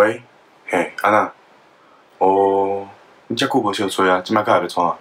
喂，嘿，安娜，哦，你遮久无相吹啊，即摆敢会要创啊？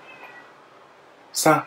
啥？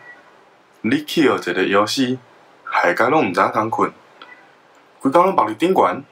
你去学一个游戏，下家拢毋知通困，规工拢绑伫顶悬，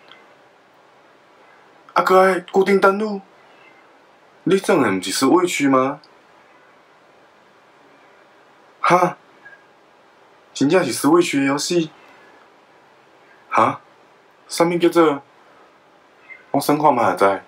啊，搁爱固定登录？你装的毋是是委屈吗？哈？真正是 Switch 的游戏？哈？啥物叫做？我先看嘛会知。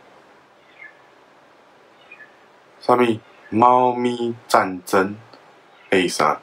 啥物？猫咪战争？诶啥？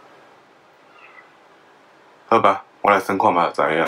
好吧，我来先看嘛会知影。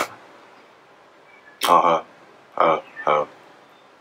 好好好好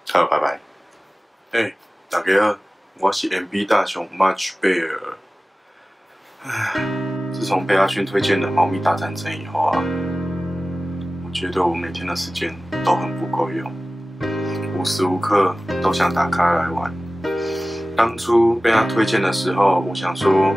好，拜拜。诶，大家好，我是 MB 大雄 Much Bear。自从被阿勋推荐了《猫咪大战争》以后啊，我觉得我每天的时间都很不够用，无时无刻都想打开来玩。当初被他推荐的时候，我想说，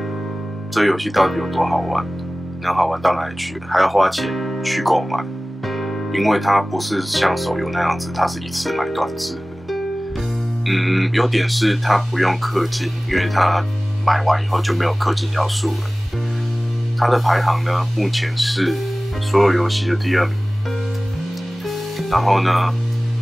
这游戏到底有多好玩，能好玩到哪里去？还要花钱去购买，因为它不是像手游那样子，它是一次买断制的。嗯，优点是它不用氪金，因为它买完以后就没有氪金要素了。它的排行呢，目前是所有游戏的第二名。然后呢，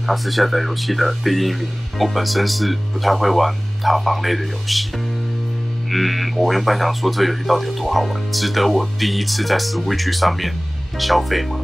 它是下载游戏的第一名。我本身是不太会玩塔防类的游戏。嗯，我原本想说这游戏到底有多好玩，值得我第一次在 Switch 上面消费吗？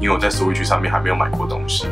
因为我在 Switch 上面还没有买过东西。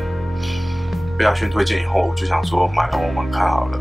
被阿轩推荐以后，我就想说买了玩玩看好了。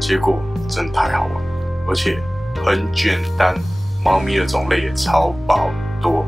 结果真太好玩，而且很简单。猫咪的种类也超爆多，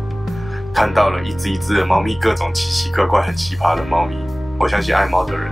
看到了一只一只的猫咪，各种奇奇怪怪、很奇葩的猫咪。我相信爱猫的人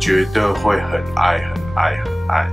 绝对会很爱、很爱、很爱，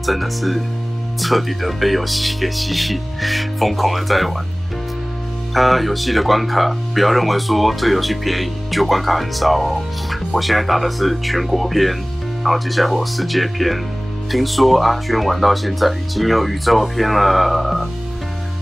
真的是彻底的被游戏给吸引，疯狂的在玩。它游戏的关卡，不要认为说这个游戏便宜就关卡很少哦。我现在打的是全国篇，然后接下来会有世界篇。听说阿轩玩到现在已经有宇宙篇了，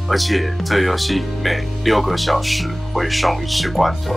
而且这个游戏每六个小时会送一次罐头，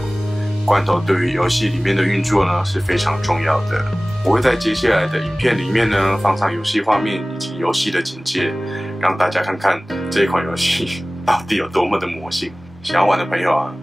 罐头对于游戏里面的运作呢是非常重要的。我会在接下来的影片里面呢放上游戏画面以及游戏的简介，让大家看看这一款游戏 到底有多么的魔性。想要玩的朋友啊，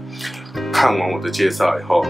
看完我的介绍以后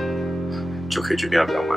就可以决定要不要买。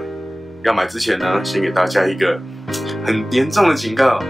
要买之前呢，先给大家一个。很严重的警告，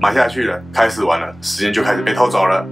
买下去了，开始玩了，时间就开始被偷走了。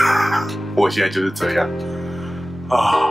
我现在就是这样啊。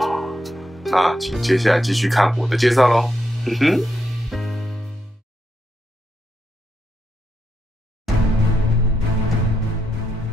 那请接下来继续看我的介绍喽。嗯哼。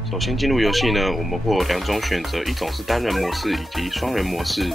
首先进入游戏呢，我们会有两种选择，一种是单人模式以及双人模式。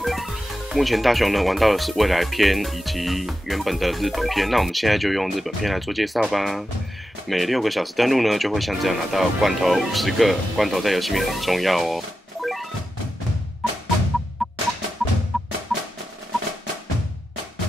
目前大雄呢玩到的是未来篇以及原本的日本篇，那我们现在就用日本篇来做介绍吧。每六个小时登录呢，就会像这样拿到罐头五十个，罐头在游戏里面很重要哦。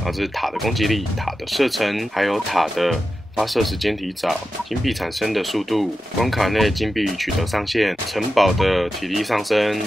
啊，这是塔的攻击力、塔的射程，还有塔的发射时间提早、金币产生的速度、关卡内金币取得上限、城堡的体力上升。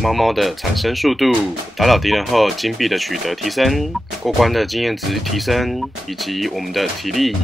猫猫的产生速度，打倒敌人后金币的取得提升，过关的经验值提升，以及我们的体力。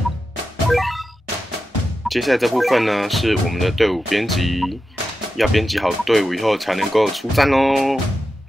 接下来这部分呢，是我们的队伍编辑，要编辑好队伍以后才能够出战哦。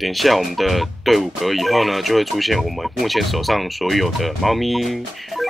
点下我们的队伍格以后呢，就会出现我们目前手上所有的猫咪，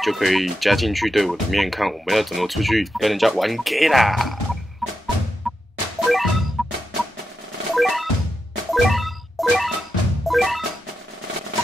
就可以加进去队伍里面，看我们要怎么出去跟人家玩 G 啦。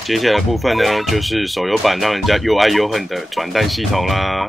接下来部分呢，就是手游版让人家又爱又恨的转蛋系统啦。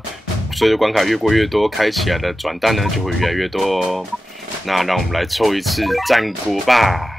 随着关卡越过越多，开起来的转蛋呢就会越来越多哦。那让我们来凑一次战果吧。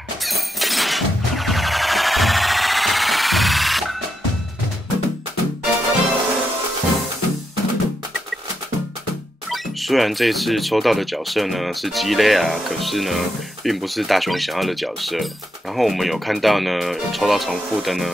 虽然这次抽到的角色呢是鸡肋啊，可是呢，并不是大雄想要的角色。然后我们有看到呢，有抽到重复的呢。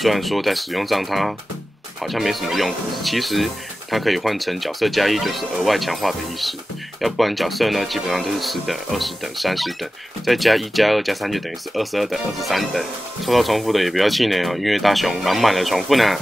虽然说在使用上它好像没什么用，其实它可以换成角色加一，就是额外强化的意思。要不然角色呢基本上都是十等、二十等、三十等，再加一加二加三就等于是二十二等、二十三等。抽到重复的也不要气馁哦，因为大雄满满的重复呢。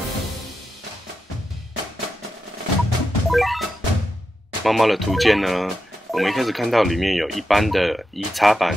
猫猫的图鉴呢，我们一开始看到里面有一般的一叉版、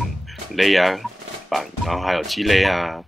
雷牙版，然后还有鸡雷啊。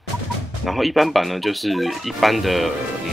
然后一般版呢，就是一般的，嗯，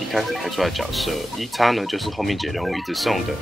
一开始开出来角色。一叉呢，就是后面解任务一直送的。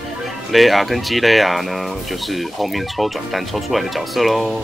雷牙跟鸡雷亚呢，就是后面抽转蛋抽出来的角色喽。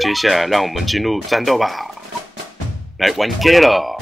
接下来让我们进入战斗吧，来玩 Gay 了。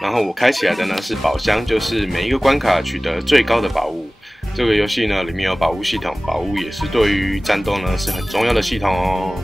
然后我开起来的呢是宝箱，就是每一个关卡取得最高的宝物。这个游戏呢，里面有宝物系统，宝物也是对于战斗呢是很重要的系统哦。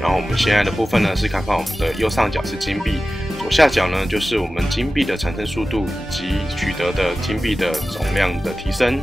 然后我们现在的部分呢是看看我们的右上角是金币，左下角呢就是我们金币的产生速度以及取得的金币的总量的提升。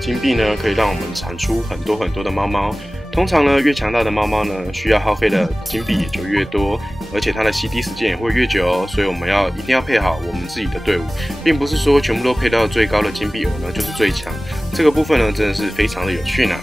金币呢可以让我们产出很多很多的猫猫。通常呢，越强大的猫猫呢，需要耗费的金币也就越多，而且它的 CD 时间也会越久哦，所以我们要一定要配好我们自己的队伍，并不是说全部都配到最高的金币额呢就是最强。这个部分呢，真的是非常的有趣呢。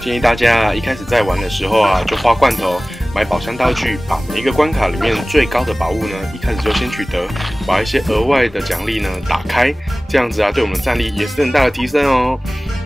建议大家一开始在玩的时候啊，就花罐头买宝箱道具，把每一个关卡里面最高的宝物呢，一开始就先取得，把一些额外的奖励呢打开，这样子啊，对我们的战力也是很大的提升哦。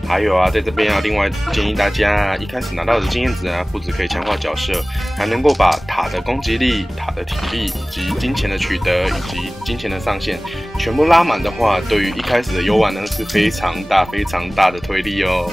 还有啊，在这边啊，另外建议大家一开始拿到的经验值啊，不止可以强化角色，还能够把塔的攻击力、塔的体力以及金钱的取得以及金钱的上限全部拉满的话，对于一开始的游玩呢是非常大、非常大的推力哦。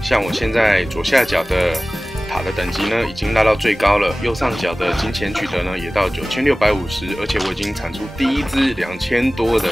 像我现在左下角的塔的等级呢，已经拉到最高了，右上角的金钱取得呢也到九千六百五十，而且我已经产出第一只两千多的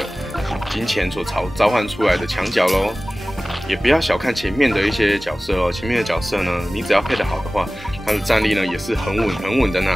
金钱所召召唤出来的墙角喽。也不要小看前面的一些角色哦，前面的角色呢，你只要配得好的话，他的战力呢也是很稳很稳的呢。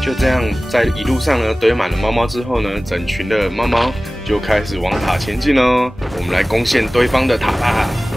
就这样，在一路上呢堆满了猫猫之后呢，整群的猫猫就开始往塔前进喽。我们来攻陷对方的塔吧。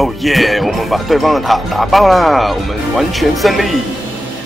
哦耶！我们把对方的塔打爆啦，我们完全胜利，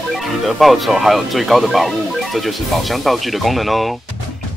取得报酬还有最高的宝物，这就是宝箱道具的功能哦。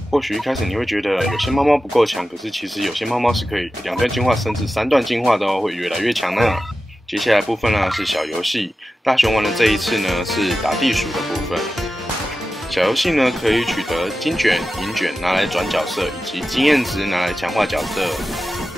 或许一开始你会觉得有些猫猫不够强，可是其实有些猫猫是可以两段进化甚至三段进化的哦，会越来越强呢。接下来部分呢是小游戏，大雄玩的这一次呢是打地鼠的部分。小游戏呢可以取得金卷、银卷拿来转角色，以及经验值拿来强化角色。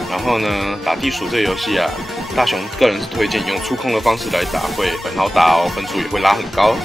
然后呢，打地鼠这个游戏啊，大雄个人是推荐用触控的方式来打，会很好打哦，分数也会拉很高。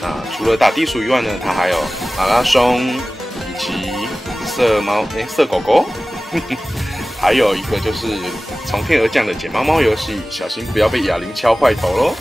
那除了打地鼠以外呢，它还有马拉松以及射猫哎射狗狗，还有一个就是从天而降的捡猫猫游戏，小心不要被哑铃敲坏头喽。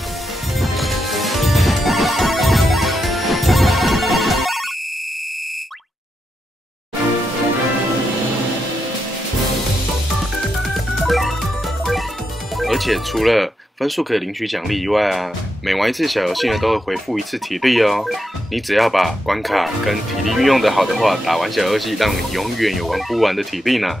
且除了分数可以领取奖励以外啊，每玩一次小游戏呢，都会回复一次体力哦。你只要把关卡跟体力运用的好的话，打完小游戏，让你永远有玩不完的体力呢。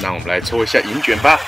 那我们来抽一下银卷吧。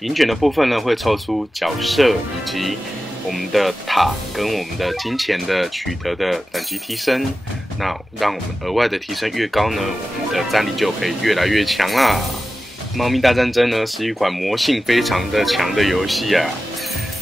银卷的部分呢，会抽出角色以及我们的塔跟我们的金钱的取得的等级提升。那让我们额外的提升越高呢，我们的战力就可以越来越强啦。《猫咪大战争》呢是一款魔性非常的强的游戏啊，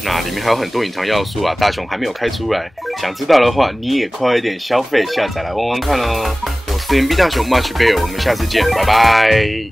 那里面还有很多隐藏要素啊，大雄还没有开出来，想知道的话你也快一点消费下载来玩玩看哦。我是 M B 大雄 Much Bear，我们下次见，拜拜。